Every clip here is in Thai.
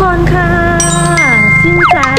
ทุกคนค่ะซินเจ้า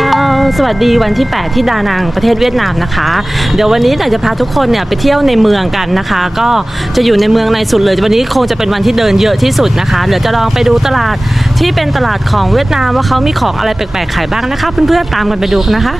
สวัสดีวันที่ 8 ที่ดานังประเทศเวียดนามนะคะ เดี๋ยววันนี้อยากจะพาทุกคนเนี่ยไปเที่ยวในเมืองกันนะคะ ก็จะอยู่ในเมืองในสุดเลยวันนี้คงจะเป็นวันที่เดินเยอะที่สุดนะคะเดี๋ยวจะลองไปดูตลาดที่เป็นตลาดของเวียดนามว่าเขามีของอะไรแปลกๆขายบ้างนะคะเพื่อนๆตามกันไปดูนะคะ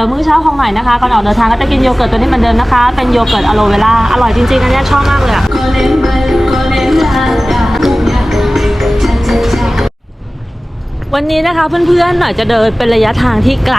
ดี๋ยวมื้อเช้าของใหม่นะคะก่อนออกเดินทางก็จะกินโยเกิร์ตตัวนี้เหมือนเดิมนะคะ เป็นโยเกิร์ตอะโลเวล่าอร่อยจริงๆอันนี้ชอบมากเลยอะวันนี้นะคะเพื่อนๆหน่อยจะเดินเป็นระยะทางที่ไกล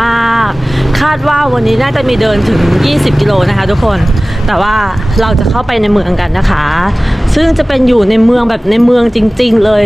มากๆ คาดว่าวันนี้น่าจะมีเดินถึง 20 กิโลนะคะทุกคน แต่ว่าเราจะเข้าไปในเมืองกันนะคะซึ่งจะเป็นอยู่ในเมืองแบบในเมืองจริง ๆ เลย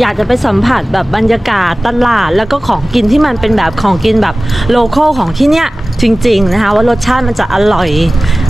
อยากจะไปสัมผัสแบบบรรยากาศตลาด แล้วก็ของกินที่มันเป็นแบบของกินแบบโลคอลของที่เนี้ยจริง ๆ นะคะ ว่ารสชาติมันจะอร่อย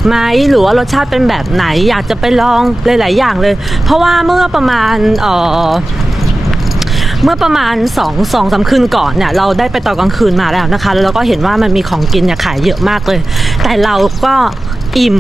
ไหมหรือว่ารสชาติเป็นแบบไหน อยากจะไปลองหลายๆอย่างเลย เพราะว่าเมื่อประมาณเออเมื่อประมาณ2องสองสามคืนก่อนเนี่ยเราได้ไปตอนกลางคืนมาแล้วนะคะ แล้วเราก็เห็นว่ามันมีของกินเนี่ยขายเยอะมากเลย แต่เราก็อิ่ม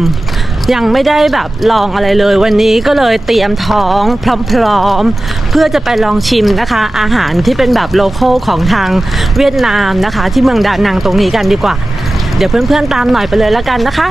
ยังไม่ได้แบบลองอะไรเลย วันนี้ก็เลยเตรียมท้องพร้อมๆ เพื่อจะไปลองชิมนะคะ อาหารที่เป็นแบบโลโก้ของทางเวียดนามนะคะ ที่เมืองดานังตรงนี้กันดีกว่า เดี๋ยวเพื่อนๆตามหน่อยไปเลยแล้วกันนะคะ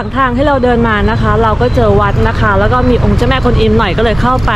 างทางที่เราเดินมานะคะ เราก็เจอวัดนะคะ แล้วก็มีองค์เจ้าแม่กวนอิมหน่อยก็เลยเข้าไป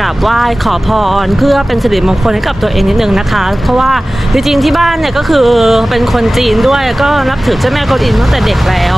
กราบไหว้ขอพร เพื่อเป็นสิริมงคลให้กับตัวเองนิดนึงนะคะ เพราะว่าจริงๆที่บ้านเนี่ยก็คือเป็นคนจีนด้วยก็นับถือเจ้าแม่กวนอิมตั้งแต่เด็กแล้ว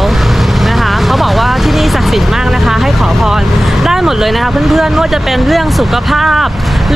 นะคะเขาบอกว่าที่นี่ศักดิ์สิทธิ์มากนะคะ ให้ขอพรได้หมดเลยนะคะ เพื่อนๆไม่ว่าจะเป็นเรื่องสุขภาพ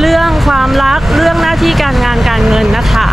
เรื่องความรักเรื่องหน้าที่การงานการเงินนะคะ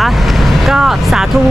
ก็สาธุ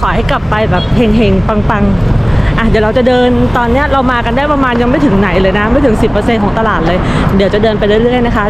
ขอให้กลับไปแบบเฮงๆปังๆ อะเดี๋ยวเราจะเดินตอนเนี้ยเรามากันได้ประมาณยังไม่ถึงไหนเลยนะ ไม่ถึง 10%ของตลาดเลย เดี๋ยวจะเดินไปเรื่อยๆนะคะ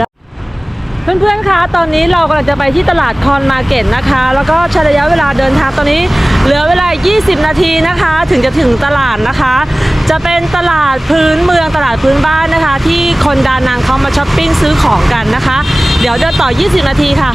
เพื่อนๆ คะ ตอนนี้เรากำลังจะไปที่ตลาดคอนมาร์เก็ตนะคะ แล้วก็ใช้ระยะเวลาเดินทางตอนนี้เหลือเวลา 20 นาทีนะคะ ถึงจะถึงตลาดนะคะ จะเป็นตลาดพื้นเมืองตลาดพื้นบ้านนะคะ ที่คนดานังเขามาช้อปปิ้งซื้อของกันนะคะ เดี๋ยวเดินต่อ 20 นาทีค่ะ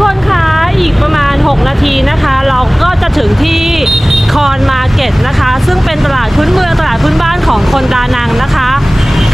คนคะอีกประมาณ 6 นาทีนะคะ เราก็จะถึงที่คอนมาเก็ตนะคะ ซึ่งเป็นตลาดพื้นเมืองตลาดพื้นบ้านของคนดานังนะคะ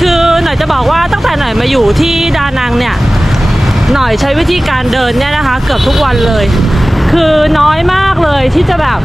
คือหน่อยจะบอกว่าตั้งแต่หน่อยมาอยู่ที่ดานังเนี่ยหน่อยใช้วิธีการเดินเนี่ยนะคะ เกือบทุกวันเลย คือน้อยมากเลยที่จะแบบ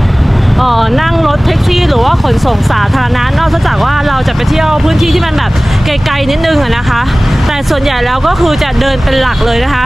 อ่อนั่งรถแท็กซี่หรือว่าขนส่งสาธารณะนอกจากว่าเราจะไปเที่ยวพื้นที่ที่มันแบบไกลๆนิดนึงอะนะคะ แต่ส่วนใหญ่แล้วก็คือจะเดินเป็นหลักเลยนะคะ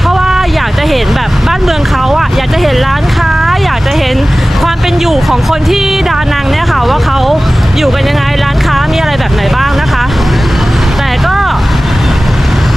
เพราะว่าอยากจะเห็นแบบบ้านเมืองเขาอะอยากจะเห็นร้านค้า อยากจะเห็นความเป็นอยู่ของคนที่ดานังเนี่ยค่ะว่าเขาอยู่กันยังไงร้านค้ามีอะไรแบบไหนบ้างนะคะ แต่ก็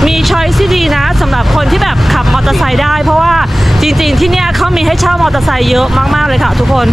มีช้อยที่ดีนะสำหรับคนที่แบบขับมอเตอร์ไซค์ได้ เพราะว่าจริง ๆ ที่เนี่ยเขามีให้เช่ามอเตอร์ไซค์เยอะมากๆเลยค่ะ ทุกคน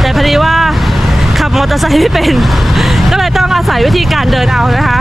แต่พอดีว่าขับมอเตอร์ไซค์ไม่เป็น ก็เลยต้องอาศัยวิธีการเดินเอานะคะ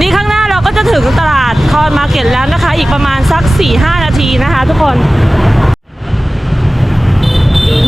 นี่ข้างหน้าเราก็จะถึงตลาดคอนมาร์เก็ตแล้วนะคะ อีกประมาณสัก 4-5 นาทีนะคะ ทุกคน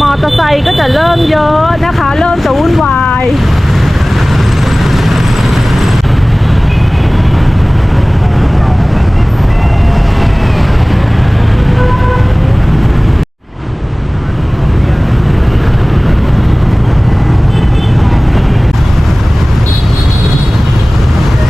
มอเตอร์ไซค์ก็จะเริ่มเยอะนะคะ เริ่มจะวุ่นวาย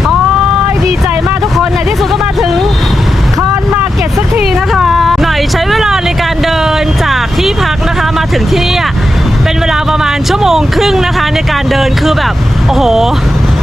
โอ้ยดีใจมากทุกคนในที่สุดก็มาถึงคอนมาร์เก็ตสักทีนะคะ หน่อยใช้เวลาในการเดินจากที่พักนะคะ มา ถึงที่นี่อะเป็นเวลาประมาณชั่วโมงครึ่งนะคะ ในการเดินคือแบบโอ้โห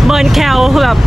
เบิร์นแคลแบบ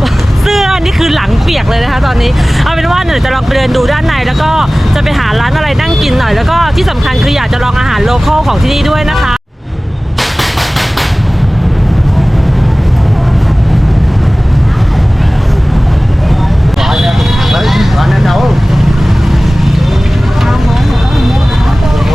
เสื้อนี่คือหลังเปียกเลยนะคะ ตอนนี้เอาเป็นว่าเดี๋ยวจะลองไปเดินดูด้านใน แล้วก็จะไปหาร้านอะไรนั่งกินหน่อย แล้วก็ที่สำคัญคืออยากจะลองอาหารโลคอลของที่นี่ด้วยนะคะ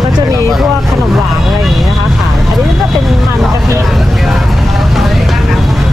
ก็จะมีพวกขนมหวานอะไรอย่างนี้นะคะขายอันนี้ก็เป็นมันกะทิ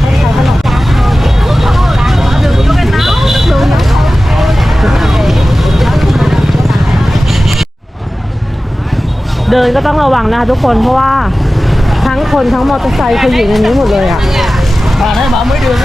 คล้ายๆขนม เดินก็ต้องระวังนะคะทุกคนเพราะว่าทั้งคนทั้งมอเตอร์ไซค์คืออยู่ในนี้หมดเลยอะมาได้มาไม่เดือน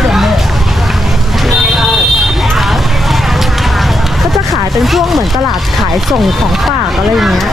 ก็จะขายเป็นช่วงเหมือนตลาดขายส่งของฝากอะไรอย่างเงี้ย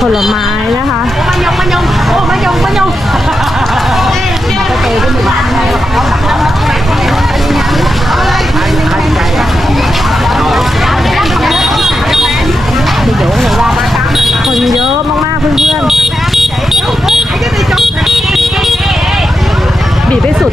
ผลไม้นะคะคนยองมันยองโอ้มันยองมันยองเยอะมากๆเพื่อนๆ บีบไปสุด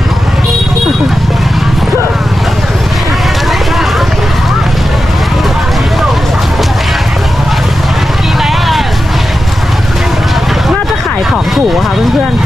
น่าจะขายของถู กอะค่ะเพื่อนๆ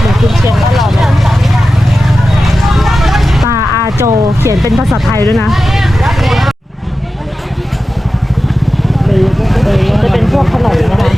เดี๋ยวคุณเชียงก็รอไหมตาอาโจเขียนเป็นภาษาไทยด้วยนะ จะเป็นพวกขนมนะคะ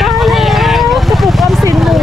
ตายแล้วกระปุกออมสินหมู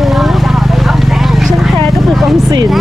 ฉันแพ้กระปุกออมสิน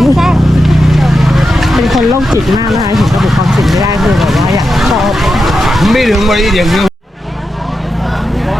เป็นคนโรคจิตมากนะคะเห็นกระปุกออมสินไม่ได้คือแบบว่าอยากชอบ ไม่ถึงวันนี้เดี๋ยวคื อ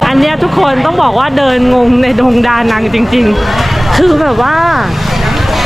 อันเนี้ยทุกคนต้องบอกว่าเดินงงในดงดานังจริง ๆ คือแบบว่า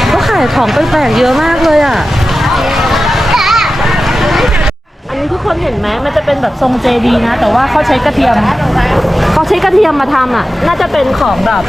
เขาขายของแปลกๆเยอะมากเลยอะ อันนี้ทุกคนเห็นไหมมันจะเป็นแบบทรงเจดีนะ แต่ว่าเขาใช้กระเทียมเขาใช้กระเทียมมาทำอะ น่าจะเป็นของแบบ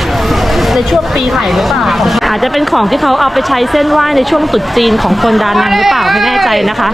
ในช่วงปีใหม่หรือเปล่า อาจจะเป็นของที่เขาเอาไปใช้เส้นไหว้ในช่วงตรุษจีนของคนดานังหรือเปล่าไม่แน่ใจนะคะ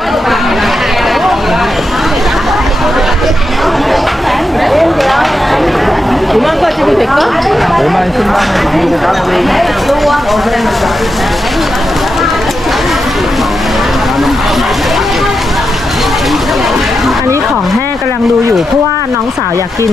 อันนี้ของแห้งกำลังดูอยู่ เพราะว่าน้องสาวอยากกิน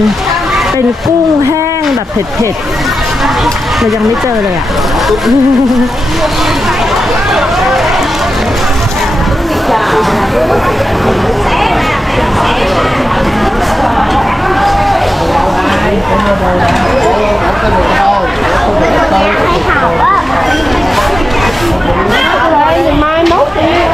เป็นกุ้งแห้งแบบเผ็ดๆเรายังไม่เจอเลยอะ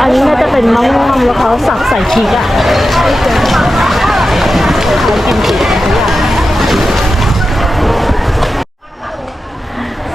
อันนี้น่าจะเป็นมะม่วงแล้วเขาสับใส่พริกอะ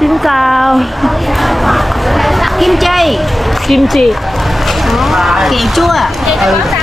ซินเจ้า Kim chi กิมจิ kỳ chua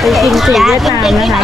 เป็นกิมจิเวียดนามนะคะ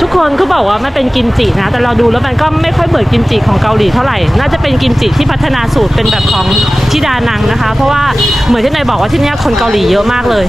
ทุกคนเขาบอกว่ามันเป็นกิมจินะ แต่เราดูแล้วมันก็ไม่ค่อยเหมือนกิมจิของเกาหลีเท่าไหร่ น่าจะเป็นกิมจิที่พัฒนาสูตรเป็นแบบของที่ดานังนะคะ เพราะว่าเหมือนที่นายบอกว่าที่เนี่ยคนเกาหลีเยอะมากเลย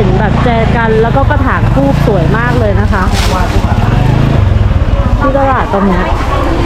เห็นแบบแจกันแล้วก็กระถางทูบสวยมากเลยนะคะที่ตลาดตรงนี้ย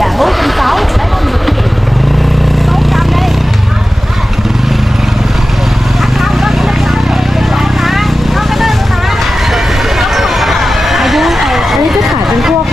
dạ bốn trăm sáu đấy có một cái gì sáu trăm đi không có cái đơn nào để lại mà có cái đơn mà อันนี้จะขายเป็นพวก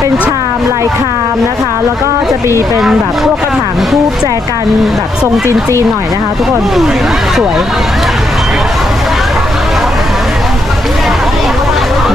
เป็นชามลายครามนะคะ แล้วก็จะมีเป็นแบบพวกกระถางทูบแจกันแบบทรงจีนๆหน่อยนะคะ ทุกคนสวย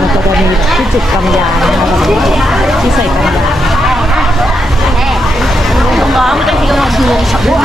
มันจะมีที่จุดกำยานนะคะที่ใส่กำยาน không có cái gì không thường sập luôn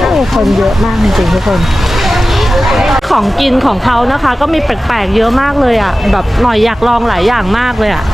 โอ้คนเยอะมากจริงๆทุกคน ของกินของเขานะคะ ก็มีแปลกๆเยอะมากเลยอะ แบบหน่อยอยากลองหลายอย่างมากเลยอะ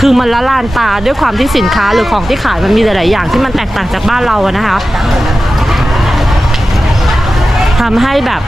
คือมันละลานตาด้วยความที่สินค้าหรือของที่ขายมันมีหลาย ๆ อย่างที่มันแตกต่างจากบ้านเราอะนะคะ ทำให้แบบ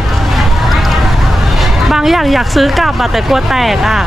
บางอย่างอยากซื้อกลับอะแต่กลัวแตกอะ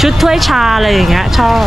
ชุดถ้วยชาอะไรอย่างเงี้ย ชอบ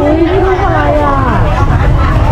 อุ้ยนี่อะไรอะ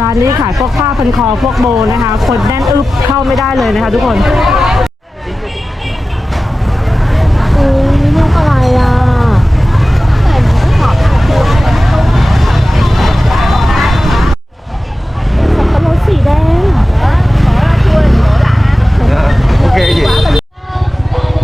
ร้านนี้ขายพวกผ้าพันคอพวกโบนะคะ คนแน่นอึบเข้าไม่ได้เลยนะคะทุกคนอุ้ยนี่ลูกอะไรอะ สับปะรดสีแดง โอเค chị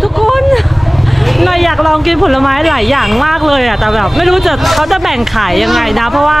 ทุกคนหน่ องกินผลไม้หลายอย่างมากเลยอะแต่แบบไม่รู้จะเขาจะแบ่งขายยังไงนะ เพราะว่า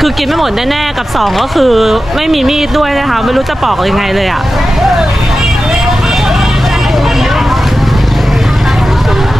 คือกินไม่หมดแน่ๆกับสองก็คือไม่มีมีดด้วยนะคะ ไม่รู้จะปอกยังไงเลยอะ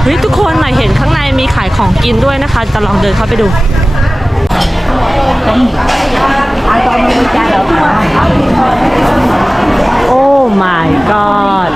เฮ้ยทุกคนหน่อยเห็นข้างในมีขายของกินด้วยนะคะ จะลองเดินเข้าไปดูโอ้ my god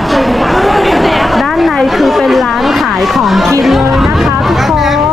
ด้านในคือเป็นร้านขายของกินเลยนะคะทุกค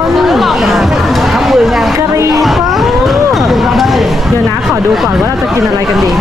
นทำมืองกรีป้าเดี๋ยวนะขอดูก่อนว่าเราจะกินอะไรกันดี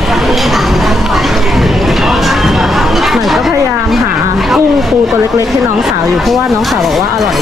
หน่อยก็พยายามหากุ้งปูตัวเล็กๆให้น้องสาวอยู่เพราะว่าน้องสาวบอกว่าอร่อย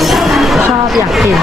ชอบอยากกิน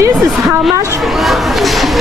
This is how much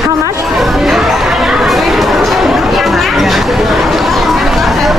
how much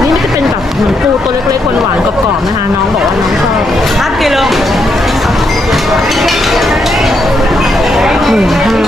นี่มันจะเป็นแบบเหมือนปูตัวเล็กๆหวานๆกรอบๆนะคะ น้องบอกว่าน้องชอบห้ากิโลหนึ่งห้า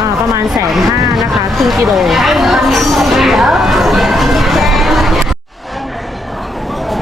อ่าประมาณแสนห้านะคะครึ่งกิโล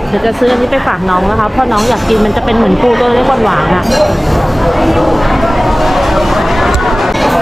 เดี๋ยวจะซื้ออันนี้ไปฝากน้องนะคะเพราะน้องอยากกินมันจะเป็นเหมือนปูตัวเล็กหวานๆอะ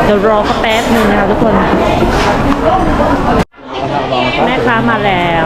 เดี๋ยวรอเขาแป๊บนึงนะคะทุกคน แม่ค้ามาแล้ว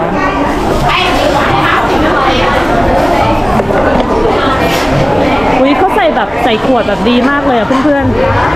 อุ้ยเขาใส่แบบใส่ขวดแบบดีมากเลยอะเพื่อน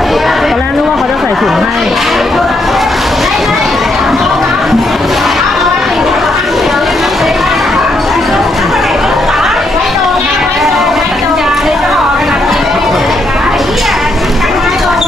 ๆ ตอนแรกนึกว่าเขาจะใส่ถุงให้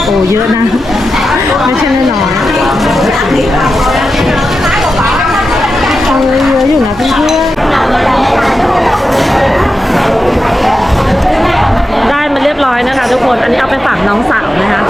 โอ้เยอะนะ ไม่ใช่น้อย เยอะอยู่นะเพื่อนๆได้มาเรียบร้อยนะคะ ทุกคน อันนี้เอาไปฝากน้องสาวนะคะ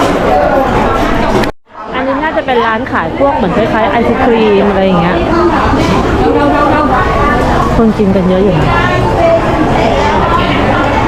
อันนี้น่าจะเป็นร้านขายพวกเหมือนคล้ายๆไอศครีมอะไรอย่างเงี้ยคนกินกันเยอะอยู่นะ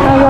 ฮัลโหล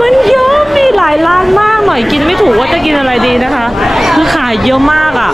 มันเยอะมีหลายร้านมากหน่อยกินไม่ถูกว่าจะกินอะไรดีนะคะ คือขายเยอะมากอะ่ะ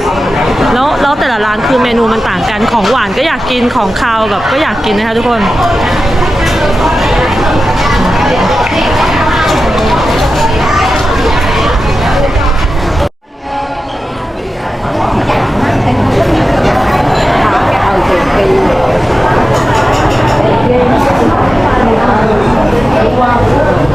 แล้วแล้วแต่ละร้านคือเมนูมันต่างกันของหวานก็อยากกินของคาวแบบก็อยากกินนะคะทุกคน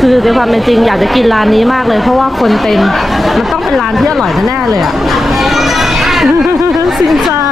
คือในความเป็นจริงอยากจะกินร้านนี้มากเลย เพราะว่าคนเต็ม มันต้องเป็นร้านที่อร่อยแน่เลยอะสินเจ้า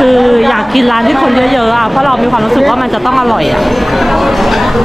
คืออยา กกินร้านที่คนเยอะๆอะเพราะเรามีความรู้สึกว่ามันจะต้องอร่อยอะ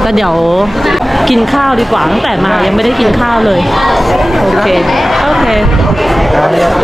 แต่เดี๋ยวกินข้าวดีกว่าตั้งแต่มายังไม่ได้กินข้าวเลยโอเคโอเค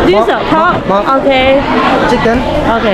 นี่เสือเพราะโอเค chicken โอเค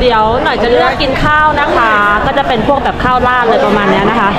เดี๋ยวหน่อยจะเลือกกินข้าวนะคะ ก็จะเป็นพวกแบบข้าวราดเลยประมาณเนี้ยนะคะ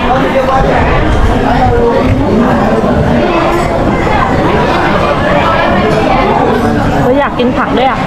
เราอยากกินผักด้วยอะ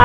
เอ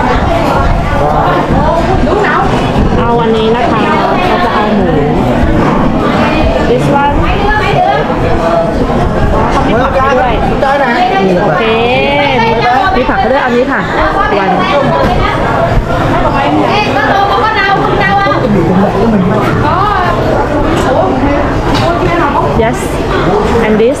and this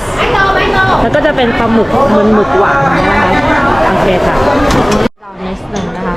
แล้วก็จะเป็นปลาหมึกเหมือนหมึกหวานนะคะโอเคค่ะลองนิดนึงนะคะ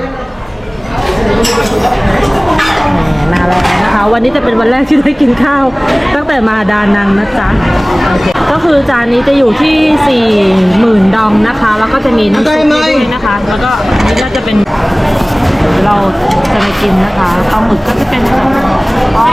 แหมมาแล้วนะคะวันนี้จะเป็นวันแรกที่ได้กินข้าว ตั้งแต่มาดานังนะจ๊ะโอเคก็คือจานนี้จะอยู่ที่ 4 0,000 ดองนะคะ แล้วก็จะมีน้ำซุปด้วยนะคะ แล้วก็นนี้ก็จะเป็นเราจะมากินนะคะปลาหมึกก็จะเป็นแบบอ๋อ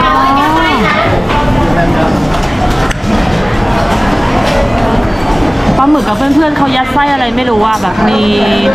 ปลาหมึกกับเพื่อนๆเขายัดไส้อะไรไม่รู้อะแบบมี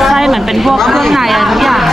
ไส้เหมือนเป็นพวกเครื่องในอะไรทุกอย่าง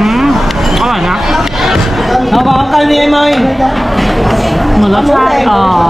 อืมอร่อยนะเอาบอกกันนี่ไหมเหมือนรสชาติเอ่อ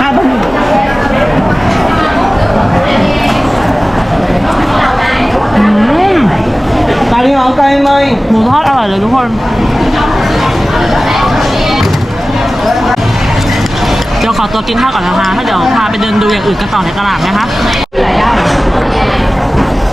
ห้าพัน อืม ตอนนี้เอาไก่ไหมหมูทอดอร่อยเลยทุกคน เดี๋ยวขอตัวกินข้าวก่อนนะคะถ้าเดี๋ยวพาไปเดินดูอย่างอื่นกันต่อในตลาดนะคะ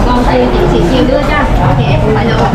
Còn thì chị chỉ chiều đưa cho. Ok, phải được.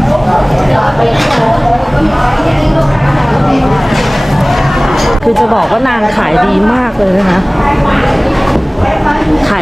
คือจะบอกว่านางขายดีมากเลยนะคะขาย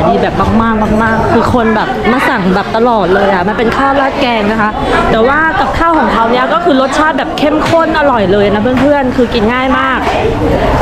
ดีแบบมากๆมากๆคือคนแบบมาสั่งแบบตลอดเลยอะมันเป็นข้าวราดแกงนะคะ แต่ว่ากับข้าวของเขาเนี้ยก็คือรสชาติแบบเข้มข้นอร่อยเลยนะเพื่อนๆ คือกินง่ายมาก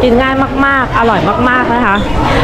กินง่ายมากๆ อร่อยมากๆนะคะ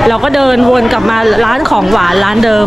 เราก็เดินวนกลับมาร้านของหวานร้านเดิม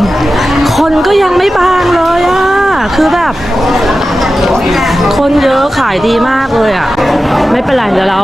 คนก็ยังไม่บางเลยอะคือแบบ คนเยอะขายดีมากเลยอะ ไม่เป็นไรเดี๋ยวเรา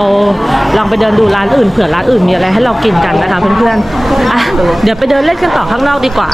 ลองไปเดินดูร้านอื่นเผื่อร้านอื่นมีอะไรให้เรากินกันนะคะเพื่อนๆอะเดี๋ยวไปเดินเล่นกันต่อข้างนอกดีกว่า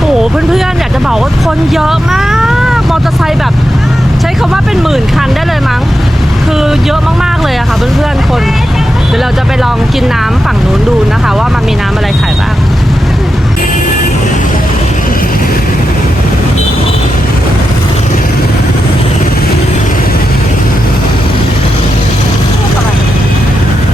โอ้เพื่อนๆอยากจะบอกว่าคนเยอะมาก มอเตอร์ไซค์แบบ ใช้คำว่าเป็นหมื่นคันได้เลยมั้ง คือเยอะมากๆเลยอะค่ะเพื่อนๆคน เดี๋ยวเราจะไปลองกินน้ำฝั่งนู้นดูนะคะ ว่ามันมีน้ำอะไรขายบ้าง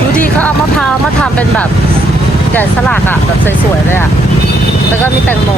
ดูดิเขาเอามะพร้าวมาทำเป็นแบบ แกะสลักอะแบบสวยๆเลยอะแล้วก็มีแตงโม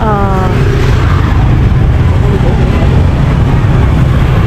เอ่อ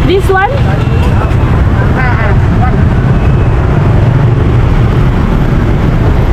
this one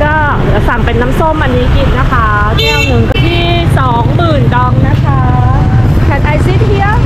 ก็เดี๋ยวสั่งเป็นน้ำส้มอันนี้กินนะคะ แก้วหนึ่งก็ที่สองหมื่นดองนะคะ Can I sit here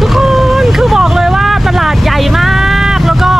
ทุกคนคือบอกเลยว่าตลาด ใหญ่มากแล้วก็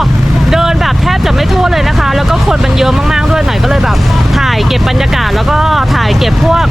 เดินแบบแทบจะไม่ทั่วเลยนะคะ แล้วก็คนมันเยอะมากๆด้วยหน่อยก็เลยแบบ ถ่ายเก็บบรรยากาศแล้วก็ถ่ายเก็บพวก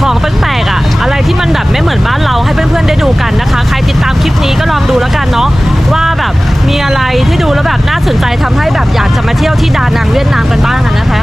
ของแปลกๆอะ อะไรที่มันแบบไม่เหมือนบ้านเราให้เพื่อนๆได้ดูกันนะคะ ใครติดตามคลิปนี้ก็ลองดูแล้วกันเนาะว่าแบบมีอะไรที่ดูแล้วแบบน่าสนใจทำให้แบบอยากจะมาเที่ยวที่ดานังเวียดนามกันบ้างอะนะคะ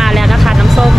มาแล้วนะคะน้ำส้ม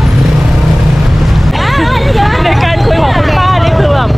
ในการคุยของคุณป้านี่คือแบบ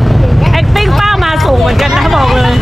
acting ป้ามาสูงเหมือนกันนะบอกเลย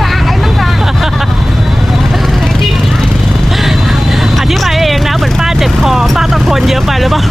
อธิบายเองนะเหมือนป้าเจ็บคอ ป้าตะโกนเยอะไปหรือเปล่า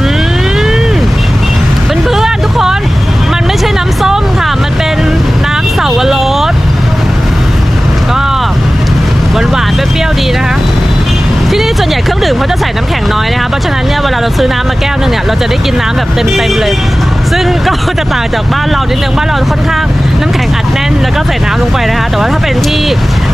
อืมเพื่อนๆทุกคน มันไม่ใช่น้ำส้มค่ะ มันเป็นน้ำเสาวรสก็หวานๆเปรี้ยวๆดีนะคะ ที่นี่ส่วนใหญ่เครื่องดื่มเขาจะใส่น้ำแข็งน้อยนะคะ เพราะฉะนั้นเนี่ยเวลาเราซื้อน้ำมาแก้วนึงเนี่ยเราจะได้กินน้ำแบบ เต็มๆเลย ซึ่งก็จะต่างจากบ้านเรานิดนึงบ้านเราค่อนข้างน้ำแข็งอัดแน่น แล้วก็ใส่น้ำลงไปนะคะ แต่ว่าถ้าเป็นที่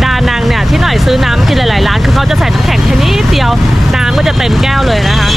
ดานังเนี่ยที่หน่อยซื้อน้ำกินหลายๆร้านคือเขาจะใส่น้ำแข็งแค่นี้เดียวน้ำก็จะเต็มแก้วเลยนะคะ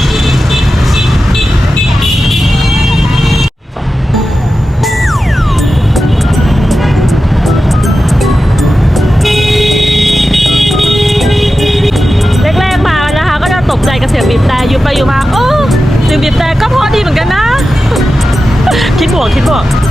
แรกๆมานะคะก็จะตกใจกับเสียงบีบแต่ยู่ไปอยู่มาเออเสียงบีบแต่ ก็เพอดีเหมือนกันนะ คิดบวกคิดบวก